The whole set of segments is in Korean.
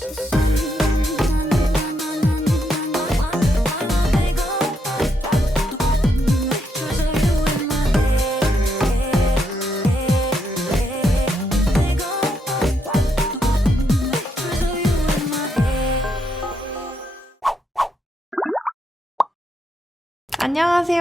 안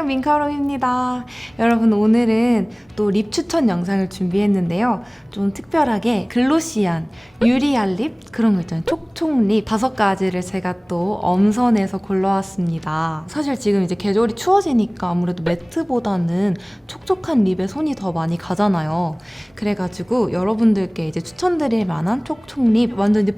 민카롱입니다. 여러분 오늘은 또 립 추천 영상을 준비했는데요. 좀 특별하게 글로시한 유리알 립 그런 거 있잖아요. 촉촉 립. 다섯 가지를 제가 또 엄선해서 골라왔습니다. 사실 지금 이제 계절이 추워지니까 아무래도 매트보다는 촉촉한 립에 손이 더 많이 가잖아요. 그래가지고 여러분들께 이제 추천드릴 만한 촉촉 립 완전 이제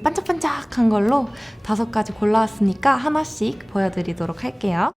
반짝반짝한 걸로 다섯 가지 골라왔으니까 하나씩 보여드리도록 할게요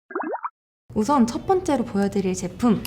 우선 첫 번째로 보여드릴 제품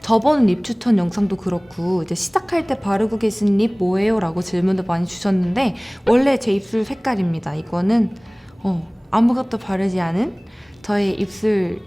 저번 립 추천 영상도 그렇고 이제 시작할 때 바르고 계신 립 뭐예요? 라고 질문도 많이 주셨는데 원래 제 입술 색깔입니다. 이거는 어, 아무것도 바르지 않은 저의 입술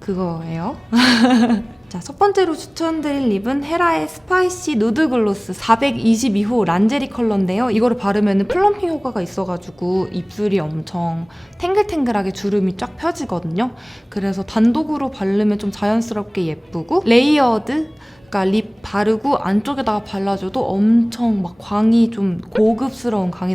그거예요. 자, 첫 번째로 추천드릴 립은 헤라의 스파이시 누드 글로스 422호 란제리 컬러인데요. 이거를 바르면 플럼핑 효과가 있어가지고 입술이 엄청 탱글탱글하게 주름이 쫙 펴지거든요. 그래서 단독으로 바르면 좀 자연스럽게 예쁘고 레이어드 그러니까 립 바르고 안쪽에다가 발라줘도 엄청 막 광이 좀 고급스러운 광이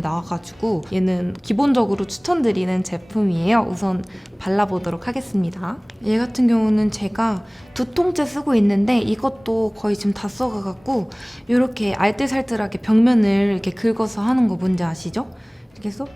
나와가지고 얘는 기본적으로 추천드리는 제품이에요. 우선 발라보도록 하겠습니다. 얘 같은 경우는 제가 두 통째 쓰고 있는데 이것도 거의 지금 다 써가갖고 이렇게 알뜰살뜰하게 벽면을 이렇게 긁어서 하는 거 뭔지 아시죠? 이렇게 쏙,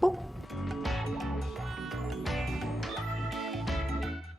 뽁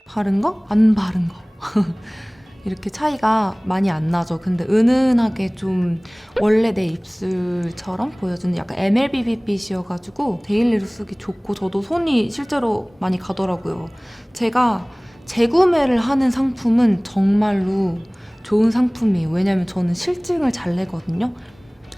바른 거? 안 바른 거. 이렇게 차이가 많이 안 나죠. 근데 은은하게 좀 원래 내 입술처럼 보여주는 약간 MLBB빛이어가지고 데일리로 쓰기 좋고 저도 손이 실제로 많이 가더라고요. 제가 재구매를 하는 상품은 정말로 좋은 상품이에요. 왜냐면 저는 실증을 잘 내거든요.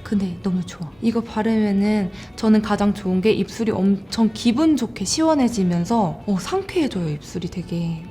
근데 너무 좋아. 이거 바르면은 저는 가장 좋은 게 입술이 엄청 기분 좋게 시원해지면서 어, 상쾌해져요. 입술이 되게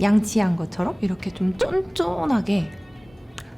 양치한 것처럼 이렇게 좀 쫀쫀하게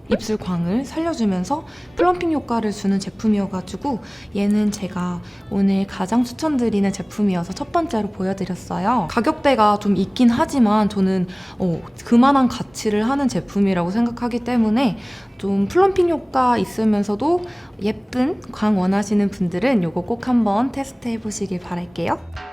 입술 광을 살려주면서 플럼핑 효과를 주는 제품이어가지고 얘는 제가 오늘 가장 추천드리는 제품이어서 첫 번째로 보여드렸어요. 가격대가 좀 있긴 하지만 저는 어, 그만한 가치를 하는 제품이라고 생각하기 때문에 좀 플럼핑 효과 있으면서도 예쁜 광 원하시는 분들은 이거 꼭 한번 테스트 해보시길 바랄게요.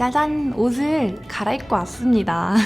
짜잔! 옷을 갈아입고 왔습니다.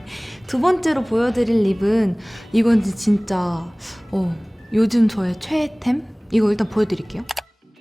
두 번째로 보여드릴 립은 이건 진짜 어, 요즘 저의 최애템? 이거 일단 보여드릴게요.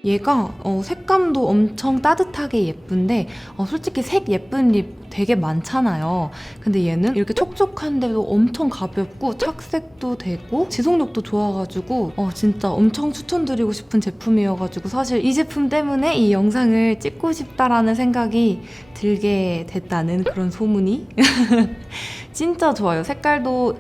얘가 어, 색감도 엄청 따뜻하게 예쁜데 어, 솔직히 색 예쁜 립 되게 많잖아요. 근데 얘는 이렇게 촉촉한데도 엄청 가볍고 착색도 되고 지속력도 좋아가지고 어, 진짜 엄청 추천드리고 싶은 제품이어가지고 사실 이 제품 때문에 이 영상을 찍고 싶다라는 생각이 들게 됐다는 그런 소문이 진짜 좋아요. 색깔도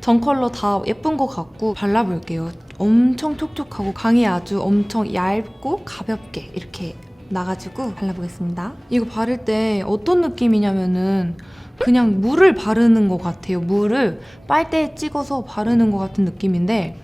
전 컬러 다 예쁜 것 같고 발라볼게요. 엄청 촉촉하고 광이 아주 엄청 얇고 가볍게 이렇게 나가지고 발라보겠습니다. 이거 바를 때 어떤 느낌이냐면은 그냥 물을 바르는 것 같아요. 물을 빨대에 찍어서 바르는 것 같은 느낌인데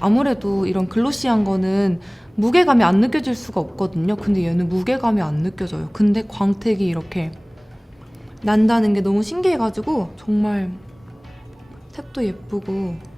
아무래도 이런 글로시한 거는 무게감이 안 느껴질 수가 없거든요. 근데 얘는 무게감이 안 느껴져요. 근데 광택이 이렇게 난다는 게 너무 신기해가지고 정말 색도 예쁘고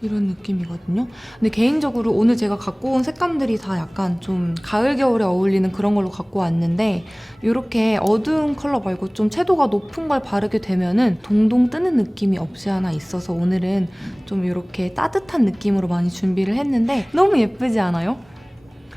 이런 느낌이거든요. 근데 개인적으로 오늘 제가 갖고 온 색감들이 다 약간 좀 가을 겨울에 어울리는 그런 걸로 갖고 왔는데 이렇게 어두운 컬러 말고 좀 채도가 높은 걸 바르게 되면은 동동 뜨는 느낌이 없지 않아 있어서 오늘은 좀 이렇게 따뜻한 느낌으로 많이 준비를 했는데 너무 예쁘지 않아요?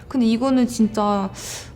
근데 이거는 진짜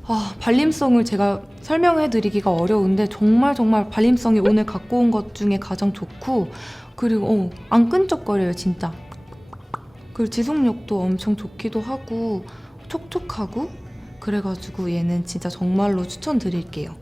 아, 발림성을 제가 설명해 드리기가 어려운데 정말 정말 발림성이 오늘 갖고 온 것 중에 가장 좋고 그리고 어, 안 끈적거려요 진짜 그리고 지속력도 엄청 좋기도 하고 촉촉하고 그래가지고 얘는 진짜 정말로 추천드릴게요.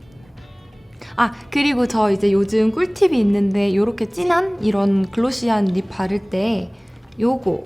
아 그리고 저 이제 요즘 꿀팁이 있는데 이렇게 진한 이런 글로시한 립 바를 때 요거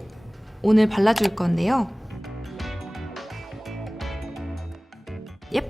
오늘 발라줄 건데요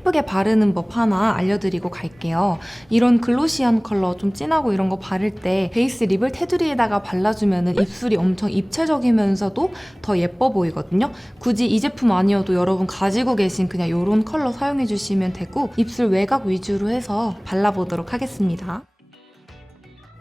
예쁘게 바르는 법 하나 알려드리고 갈게요. 이런 글로시한 컬러 좀 진하고 이런 거 바를 때 베이스 립을 테두리에다가 발라주면 입술이 엄청 입체적이면서도 더 예뻐 보이거든요. 굳이 이 제품 아니어도 여러분 가지고 계신 그냥 이런 컬러 사용해 주시면 되고 입술 외곽 위주로 해서 발라보도록 하겠습니다.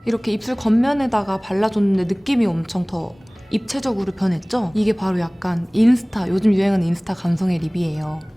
이렇게 입술 겉면에다가 발라줬는데 느낌이 엄청 더 입체적으로 변했죠? 이게 바로 약간 인스타, 요즘 유행하는 인스타 감성의 립이에요.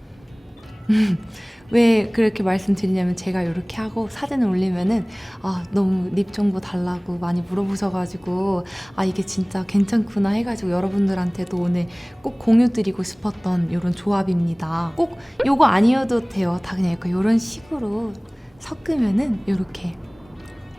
왜 그렇게 말씀드리냐면 제가 이렇게 하고 사진을 올리면은 아 너무 립 정보 달라고 많이 물어보셔가지고 아 이게 진짜 괜찮구나 해가지고 여러분들한테도 오늘 꼭 공유드리고 싶었던 이런 조합입니다. 꼭 요거 아니어도 돼요. 다 그냥 약간 이런 식으로 섞으면은 이렇게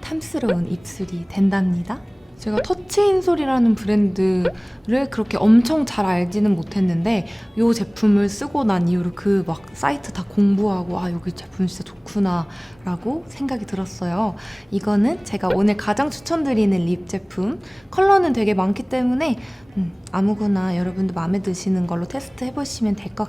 탐스러운 입술이 된답니다. 제가 터치인솔이라는 브랜드를 그렇게 엄청 잘 알지는 못했는데 이 제품을 쓰고 난 이후로 그 막 사이트 다 공부하고 아 여기 제품 진짜 좋구나 라고 생각이 들었어요. 이거는 제가 오늘 가장 추천드리는 립 제품 컬러는 되게 많기 때문에 음, 아무거나 여러분도 마음에 드시는 걸로 테스트 해보시면 될 것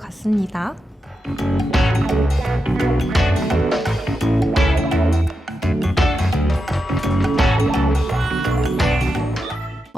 같습니다.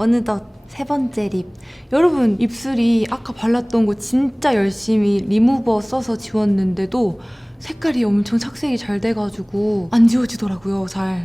어느덧 세 번째 립. 여러분, 입술이 아까 발랐던 거 진짜 열심히 리무버 써서 지웠는데도 색깔이 엄청 착색이 잘 돼가지고 안 지워지더라고요, 잘.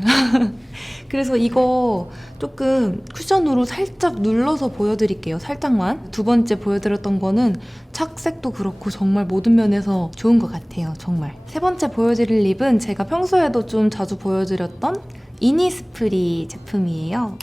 그래서 이거 조금 쿠션으로 살짝 눌러서 보여드릴게요, 살짝만. 두 번째 보여드렸던 거는 착색도 그렇고 정말 모든 면에서 좋은 것 같아요, 정말. 세 번째 보여드릴 립은 제가 평소에도 좀 자주 보여드렸던 이니스프리 제품이에요.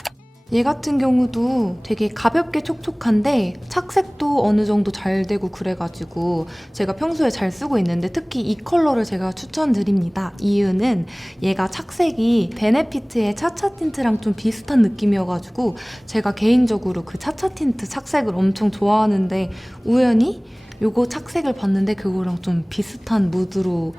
얘 같은 경우도 되게 가볍게 촉촉한데 착색도 어느 정도 잘 되고 그래가지고 제가 평소에 잘 쓰고 있는데 특히 이 컬러를 제가 추천드립니다. 이유는 얘가 착색이 베네피트의 차차 틴트랑 좀 비슷한 느낌이어가지고 제가 개인적으로 그 차차 틴트 착색을 엄청 좋아하는데 우연히 요거 착색을 봤는데 그거랑 좀 비슷한 무드로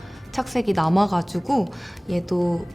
착색이 남아가지고 얘도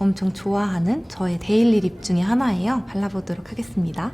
엄청 좋아하는 저의 데일리 립 중에 하나예요. 발라보도록 하겠습니다.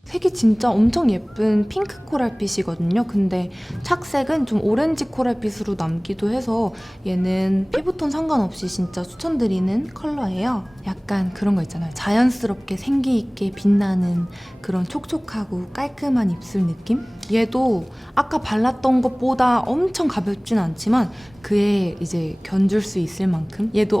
색이 진짜 엄청 예쁜 핑크 코랄빛이거든요. 근데 착색은 좀 오렌지 코랄빛으로 남기도 해서 얘는 피부톤 상관없이 진짜 추천드리는 컬러예요. 약간 그런 거 있잖아요. 자연스럽게 생기 있게 빛나는 그런 촉촉하고 깔끔한 입술 느낌? 얘도 아까 발랐던 것보다 엄청 가볍진 않지만 그에 이제 견줄 수 있을 만큼 얘도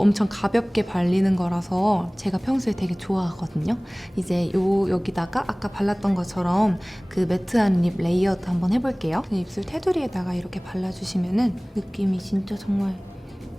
엄청 가볍게 발리는 거라서 제가 평소에 되게 좋아하거든요. 이제 요 여기다가 아까 발랐던 것처럼 그 매트한 립 레이어드 한번 해볼게요. 그냥 입술 테두리에다가 이렇게 발라주시면은 느낌이 진짜 정말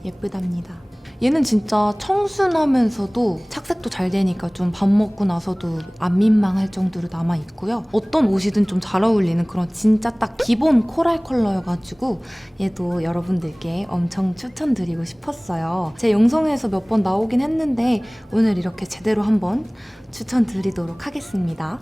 예쁘답니다. 얘는 진짜 청순하면서도 착색도 잘 되니까 좀 밥 먹고 나서도 안 민망할 정도로 남아 있고요. 어떤 옷이든 좀 잘 어울리는 그런 진짜 딱 기본 코랄 컬러여가지고 얘도 여러분들께 엄청 추천드리고 싶었어요. 제 영상에서 몇 번 나오긴 했는데 오늘 이렇게 제대로 한번 추천드리도록 하겠습니다.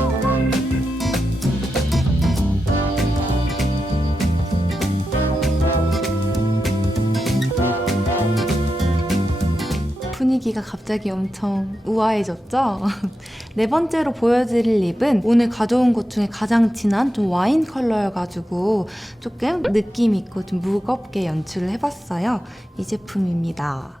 분위기가 갑자기 엄청 우아해졌죠? 네 번째로 보여드릴 립은 오늘 가져온 것 중에 가장 진한 좀 와인 컬러여가지고 조금 느낌 있고 좀 무겁게 연출을 해봤어요. 이 제품입니다.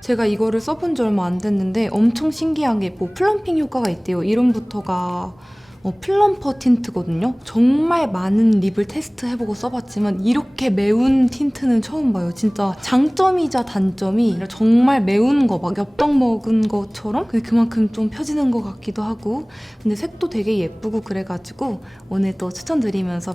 제가 이거를 써본 지 얼마 안 됐는데 엄청 신기한 게 뭐 플럼핑 효과가 있대요. 이름부터가 어, 플럼퍼 틴트거든요. 정말 많은 립을 테스트해보고 써봤지만 이렇게 매운 틴트는 처음 봐요. 진짜 장점이자 단점이 정말 매운 거 막 엽떡 먹은 것처럼 그만큼 좀 펴지는 것 같기도 하고 근데 색도 되게 예쁘고 그래가지고 오늘 또 추천드리면서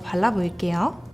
발라볼게요.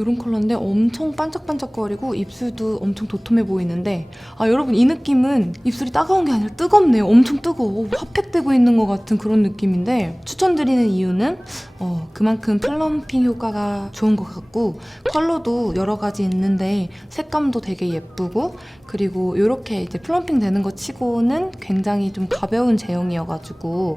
이런 컬러인데 엄청 반짝반짝거리고 입술도 엄청 도톰해 보이는데 아 여러분 이 느낌은 입술이 따가운 게 아니라 뜨겁네요. 엄청 뜨거워. 핫팩되고 있는 것 같은 그런 느낌인데 추천드리는 이유는 어, 그만큼 플럼핑 효과가 좋은 것 같고 컬러도 여러 가지 있는데 색감도 되게 예쁘고 그리고 이렇게 이제 플럼핑 되는 거 치고는 굉장히 좀 가벼운 제형이어가지고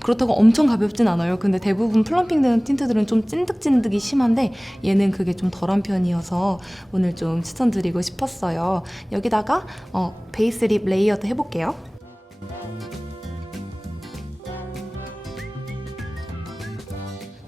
그렇다고 엄청 가볍진 않아요. 근데 대부분 플럼핑 되는 틴트들은 좀 찐득찐득이 심한데 얘는 그게 좀 덜한 편 이어서 오늘 좀 추천드리고 싶었어요. 여기다가 어, 베이스 립 레이어드 해볼게요.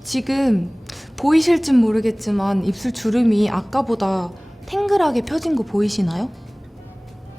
지금 보이실진 모르겠지만 입술 주름이 아까보다 탱글하게 펴진 거 보이시나요?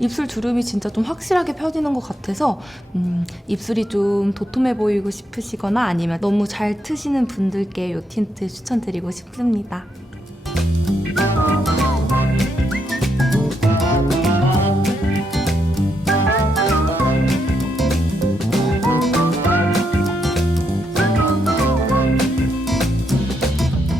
입술 주름이 진짜 좀 확실하게 펴지는 것 같아서 음, 입술이 좀 도톰해 보이고 싶으시거나 아니면 너무 잘 트시는 분들께 이 틴트 추천드리고 싶습니다.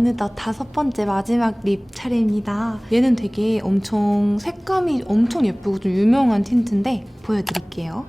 어느덧 다섯 번째 마지막 립 차례입니다. 얘는 되게 엄청 색감이 엄청 예쁘고 좀 유명한 틴트인데 보여드릴게요.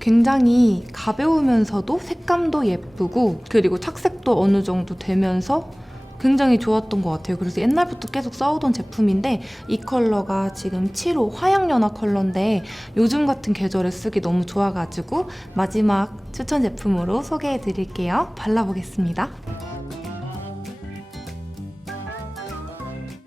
굉장히 가벼우면서도 색감도 예쁘고 그리고 착색도 어느 정도 되면서 굉장히 좋았던 것 같아요. 그래서 옛날부터 계속 써오던 제품인데 이 컬러가 지금 7호 화양연화 컬러인데 요즘 같은 계절에 쓰기 너무 좋아가지고 마지막 추천 제품으로 소개해 드릴게요. 발라보겠습니다.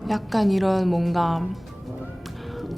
약간 이런 뭔가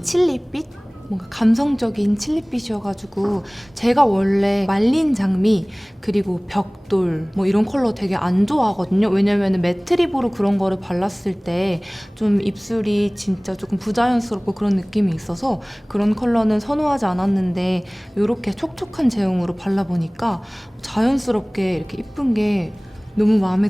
칠리빛? 뭔가 감성적인 칠리빛이어가지고 제가 원래 말린 장미 그리고 벽돌 뭐 이런 컬러 되게 안 좋아하거든요 왜냐면 매트립으로 그런 거를 발랐을 때 좀 입술이 진짜 조금 부자연스럽고 그런 느낌이 있어서 그런 컬러는 선호하지 않았는데 이렇게 촉촉한 제형으로 발라보니까 자연스럽게 이렇게 이쁜 게 너무 마음에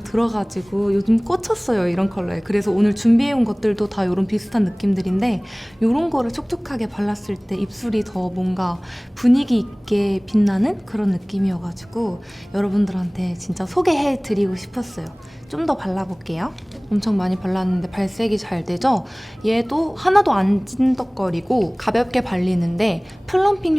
들어가지고 요즘 꽂혔어요 이런 컬러에. 그래서 오늘 준비해온 것들도 다 이런 비슷한 느낌들인데 이런 거를 촉촉하게 발랐을 때 입술이 더 뭔가 분위기 있게 빛나는 그런 느낌이어가지고 여러분들한테 진짜 소개해 드리고 싶었어요. 좀 더 발라볼게요. 엄청 많이 발랐는데 발색이 잘 되죠? 얘도 하나도 안 찐덕거리고 가볍게 발리는데 플럼핑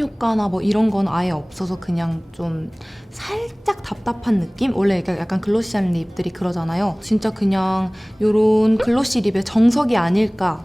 효과나 뭐 이런 건 아예 없어서 그냥 좀 살짝 답답한 느낌? 원래 약간- 약간 글로시한 립들이 그러잖아요. 진짜 그냥 요런 글로시 립의 정석이 아닐까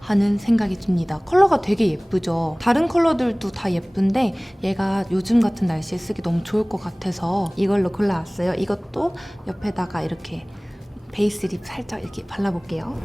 하는 생각이 듭니다. 컬러가 되게 예쁘죠. 다른 컬러들도 다 예쁜데 얘가 요즘 같은 날씨에 쓰기 너무 좋을 것 같아서 이걸로 골라왔어요. 이것도 옆에다가 이렇게 베이스 립 살짝 이렇게 발라볼게요.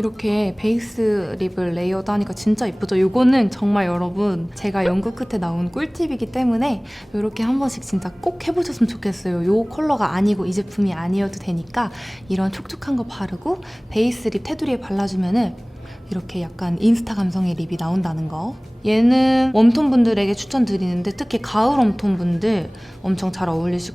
이렇게 베이스 립을 레이어드 하니까 진짜 예쁘죠? 이거는 정말 여러분 제가 연구 끝에 나온 꿀팁이기 때문에 이렇게 한 번씩 진짜 꼭 해보셨으면 좋겠어요. 이 컬러가 아니고 이 제품이 아니어도 되니까 이런 촉촉한 거 바르고 베이스 립 테두리에 발라주면 은 이렇게 약간 인스타 감성의 립이 나온다는 거. 얘는 웜톤 분들에게 추천드리는데 특히 가을 웜톤 분들 엄청 잘 어울리실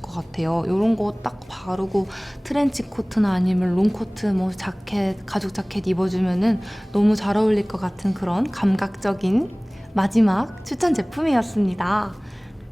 것 같아요. 이런 거 딱 바르고 트렌치 코트나 아니면 롱 코트, 뭐 자켓, 가죽 자켓 입어주면은 너무 잘 어울릴 것 같은 그런 감각적인 마지막 추천 제품이었습니다.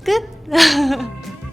끝!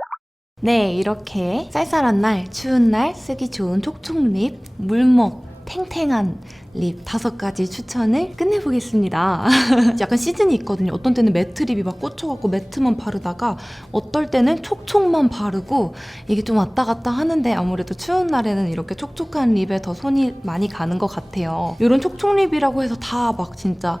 네, 이렇게 쌀쌀한 날, 추운 날 쓰기 좋은 촉촉립, 물먹, 탱탱한 립 다섯 가지 추천을 끝내보겠습니다. 약간 시즌이 있거든요. 어떤 때는 매트 립이 막 꽂혀갖고 매트만 바르다가 어떨 때는 촉촉만 바르고 이게 좀 왔다 갔다 하는데 아무래도 추운 날에는 이렇게 촉촉한 립에 더 손이 많이 가는 것 같아요. 이런 촉촉 립이라고 해서 다 막 진짜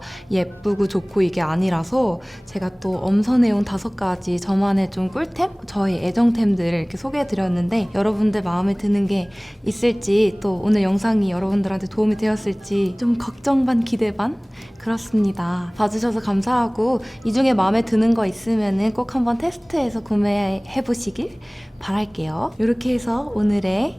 예쁘고 좋고 이게 아니라서 제가 또 엄선해온 다섯 가지 저만의 좀 꿀템? 저의 애정템들을 이렇게 소개해드렸는데 여러분들 마음에 드는 게 있을지 또 오늘 영상이 여러분 들한테 도움이 되었을지 좀 걱정 반 기대 반 그렇습니다. 봐주셔서 감사하고 이 중에 마음에 드는 거 있으면은 꼭 한번 테스트해서 구매해 보시길 바랄게요. 이렇게 해서 오늘의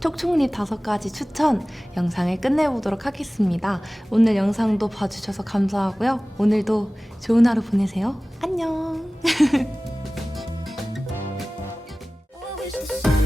촉촉립 다섯 가지 추천 영상을 끝내보도록 하겠습니다. 오늘 영상도 봐주셔서 감사하고요. 오늘도 좋은 하루 보내세요. 안녕.